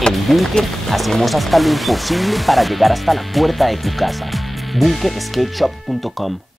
En Bunker hacemos hasta lo imposible para llegar hasta la puerta de tu casa. bunkerskateshop.com